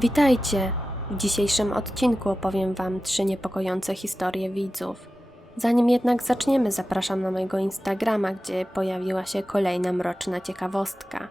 Witajcie! W dzisiejszym odcinku opowiem Wam trzy niepokojące historie widzów. Zanim jednak zaczniemy, zapraszam na mojego Instagrama, gdzie pojawiła się kolejna mroczna ciekawostka.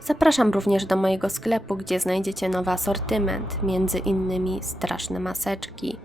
Zapraszam również do mojego sklepu, gdzie znajdziecie nowy asortyment, między innymi straszne maseczki.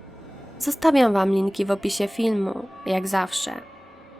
Zostawiam Wam linki w opisie filmu, jak zawsze.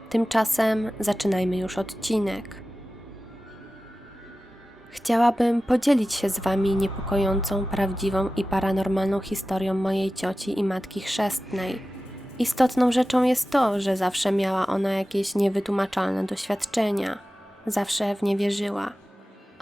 Tymczasem zaczynajmy już odcinek. Chciałabym podzielić się z Wami niepokojącą, prawdziwą i paranormalną historią mojej cioci i matki chrzestnej. Istotną rzeczą jest to, że zawsze miała ona jakieś niewytłumaczalne doświadczenia. Zawsze w nie wierzyła.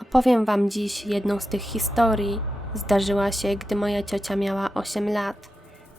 Opowiem Wam dziś jedną z tych historii. Zdarzyła się, gdy moja ciocia miała 8 lat.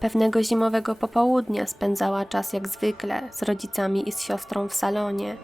Pewnego zimowego popołudnia spędzała czas jak zwykle z rodzicami i z siostrą w salonie.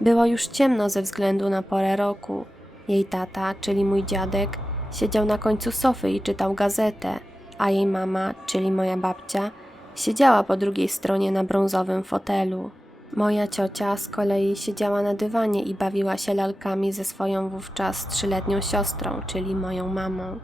Było już ciemno ze względu na porę roku. Jej tata, czyli mój dziadek, siedział na końcu sofy i czytał gazetę, a jej mama, czyli moja babcia, siedziała po drugiej stronie na brązowym fotelu. Moja ciocia z kolei siedziała na dywanie i bawiła się lalkami ze swoją wówczas trzyletnią siostrą, czyli moją mamą.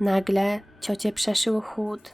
Nagle ciocie przeszył chłód.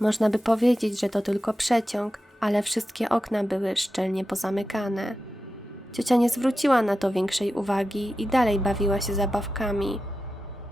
Można by powiedzieć, że to tylko przeciąg, ale wszystkie okna były szczelnie pozamykane. Ciocia nie zwróciła na to większej uwagi i dalej bawiła się zabawkami.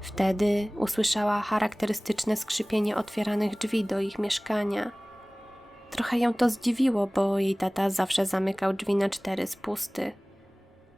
Wtedy usłyszała charakterystyczne skrzypienie otwieranych drzwi do ich mieszkania. Trochę ją to zdziwiło, bo jej tata zawsze zamykał drzwi na cztery spusty.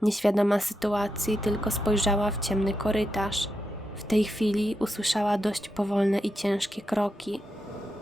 Nieświadoma sytuacji, tylko spojrzała w ciemny korytarz. W tej chwili usłyszała dość powolne i ciężkie kroki.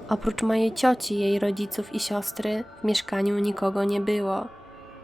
Oprócz mojej cioci, jej rodziców i siostry, w mieszkaniu nikogo nie było.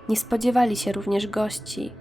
Nie spodziewali się również gości.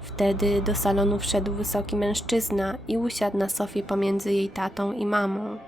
Wtedy do salonu wszedł wysoki mężczyzna i usiadł na sofie pomiędzy jej tatą i mamą.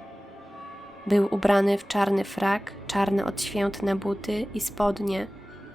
Był ubrany w czarny frak, czarne odświętne buty i spodnie.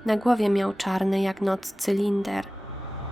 Na głowie miał czarny jak noc cylinder.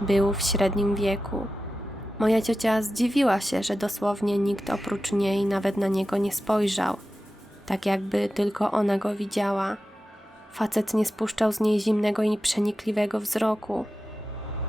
Był w średnim wieku. Moja ciocia zdziwiła się, że dosłownie nikt oprócz niej nawet na niego nie spojrzał, tak jakby tylko ona go widziała. Facet nie spuszczał z niej zimnego i przenikliwego wzroku.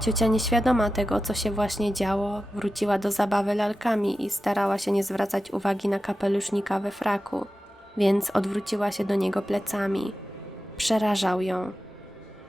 Ciocia, nieświadoma tego, co się właśnie działo, wróciła do zabawy lalkami i starała się nie zwracać uwagi na kapelusznika we fraku, więc odwróciła się do niego plecami. Przerażał ją.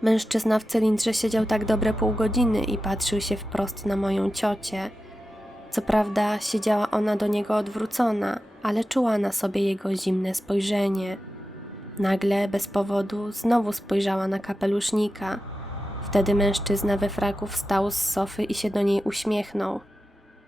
Mężczyzna w cylindrze siedział tak dobre pół godziny i patrzył się wprost na moją ciocię. Co prawda, siedziała ona do niego odwrócona, ale czuła na sobie jego zimne spojrzenie. Nagle, bez powodu, znowu spojrzała na kapelusznika. Wtedy mężczyzna we fraku wstał z sofy i się do niej uśmiechnął.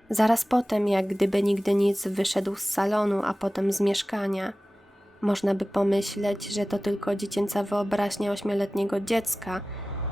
Zaraz potem, jak gdyby nigdy nic, wyszedł z salonu, a potem z mieszkania. Można by pomyśleć, że to tylko dziecięca wyobraźnia ośmioletniego dziecka,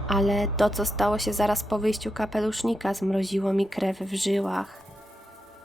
ale to, co stało się zaraz po wyjściu kapelusznika, zmroziło mi krew w żyłach.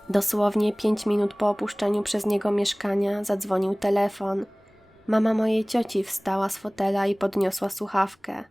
Dosłownie pięć minut po opuszczeniu przez niego mieszkania zadzwonił telefon – Mama mojej cioci wstała z fotela i podniosła słuchawkę.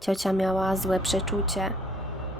Ciocia miała złe przeczucie.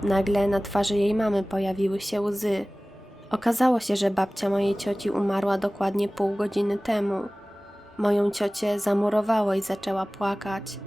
Nagle na twarzy jej mamy pojawiły się łzy. Okazało się, że babcia mojej cioci umarła dokładnie pół godziny temu. Moją ciocię zamurowało i zaczęła płakać.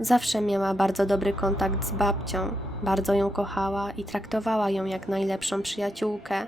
Zawsze miała bardzo dobry kontakt z babcią, bardzo ją kochała i traktowała ją jak najlepszą przyjaciółkę.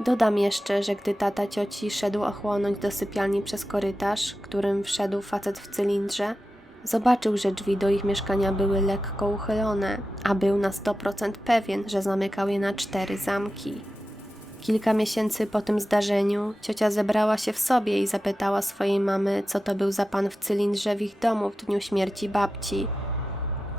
Dodam jeszcze, że gdy tata cioci szedł ochłonąć do sypialni przez korytarz, którym wszedł facet w cylindrze, zobaczył, że drzwi do ich mieszkania były lekko uchylone, a był na 100% pewien, że zamykał je na cztery zamki. Kilka miesięcy po tym zdarzeniu ciocia zebrała się w sobie i zapytała swojej mamy, co to był za pan w cylindrze w ich domu w dniu śmierci babci.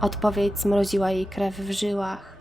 Odpowiedź zmroziła jej krew w żyłach.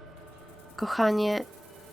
Kochanie,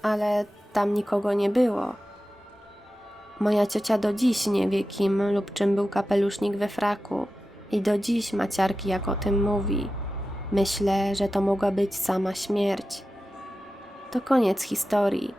ale tam nikogo nie było. Moja ciocia do dziś nie wie, kim lub czym był kapelusznik we fraku, i do dziś maciarki jak o tym mówi. Myślę, że to mogła być sama śmierć. To koniec historii.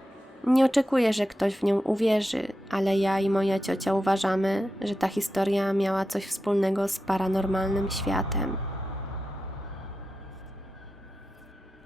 Nie oczekuję, że ktoś w nią uwierzy, ale ja i moja ciocia uważamy, że ta historia miała coś wspólnego z paranormalnym światem.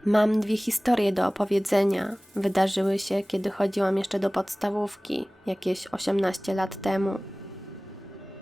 Mam dwie historie do opowiedzenia. Wydarzyły się, kiedy chodziłam jeszcze do podstawówki, jakieś 18 lat temu.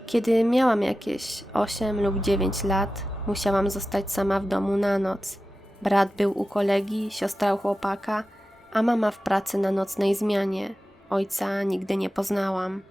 Kiedy miałam jakieś 8 lub 9 lat, musiałam zostać sama w domu na noc. Brat był u kolegi, siostra u chłopaka, a mama w pracy na nocnej zmianie. Ojca nigdy nie poznałam.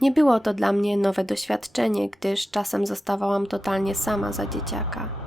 Nie było to dla mnie nowe doświadczenie, gdyż czasem zostawałam totalnie sama za dzieciaka.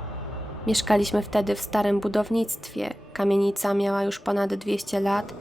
Mieszkaliśmy wtedy w starym budownictwie. Kamienica miała już ponad 200 lat,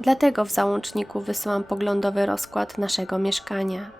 dlatego w załączniku wysyłam poglądowy rozkład naszego mieszkania.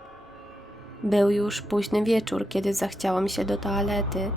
Był już późny wieczór, kiedy zachciało mi się do toalety.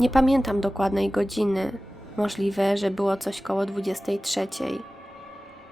Nie pamiętam dokładnej godziny. Możliwe, że było coś koło 23.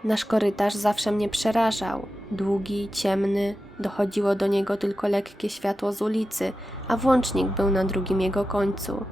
Nasz korytarz zawsze mnie przerażał. Długi, ciemny, dochodziło do niego tylko lekkie światło z ulicy, a włącznik był na drugim jego końcu.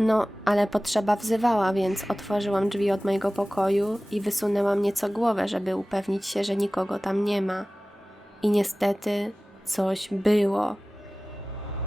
No, ale potrzeba wzywała, więc otworzyłam drzwi od mojego pokoju i wysunęłam nieco głowę, żeby upewnić się, że nikogo tam nie ma. I niestety coś było.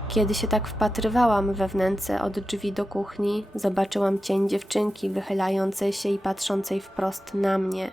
Kiedy się tak wpatrywałam we wnętrze od drzwi do kuchni, zobaczyłam cień dziewczynki wychylającej się i patrzącej wprost na mnie.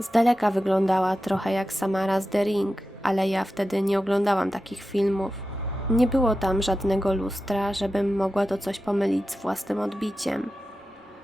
Z daleka wyglądała trochę jak Samara z The Ring, ale ja wtedy nie oglądałam takich filmów. Nie było tam żadnego lustra, żebym mogła to coś pomylić z własnym odbiciem.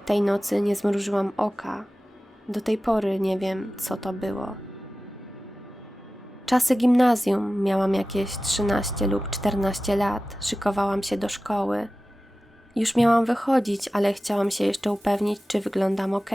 Tej nocy nie zmrużyłam oka. Do tej pory nie wiem, co to było. Czasy gimnazjum, miałam jakieś 13 lub 14 lat, szykowałam się do szkoły. Już miałam wychodzić, ale chciałam się jeszcze upewnić, czy wyglądam ok.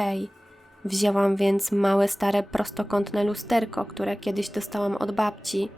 Wzięłam więc małe, stare, prostokątne lusterko, które kiedyś dostałam od babci.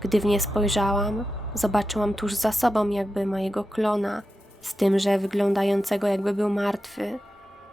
Gdy w nie spojrzałam, zobaczyłam tuż za sobą jakby mojego klona, z tym, że wyglądającego jakby był martwy.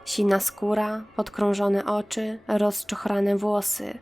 Sina skóra, podkrążone oczy, rozczochrane włosy.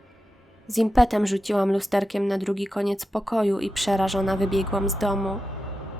Z impetem rzuciłam lusterkiem na drugi koniec pokoju i przerażona wybiegłam z domu.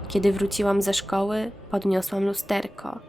Kiedy wróciłam ze szkoły, podniosłam lusterko.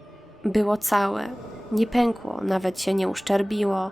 Było całe, nie pękło, nawet się nie uszczerbiło,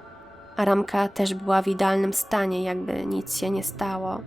a ramka też była w idealnym stanie, jakby nic się nie stało.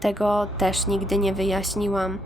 Tego też nigdy nie wyjaśniłam.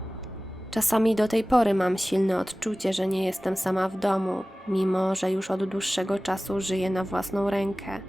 Czasami do tej pory mam silne odczucie, że nie jestem sama w domu, mimo że już od dłuższego czasu żyję na własną rękę.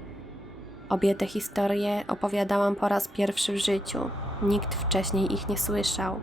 Obie te historie opowiadałam po raz pierwszy w życiu. Nikt wcześniej ich nie słyszał.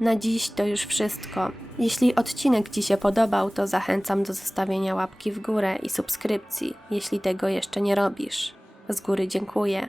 Na dziś to już wszystko. Jeśli odcinek Ci się podobał, to zachęcam do zostawienia łapki w górę i subskrypcji, jeśli tego jeszcze nie robisz. Z góry dziękuję.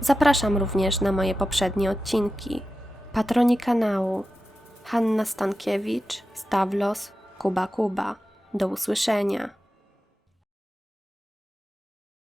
Zapraszam również na moje poprzednie odcinki. Patroni kanału Hanna Stankiewicz, Stawlos, Kuba Kuba. Do usłyszenia.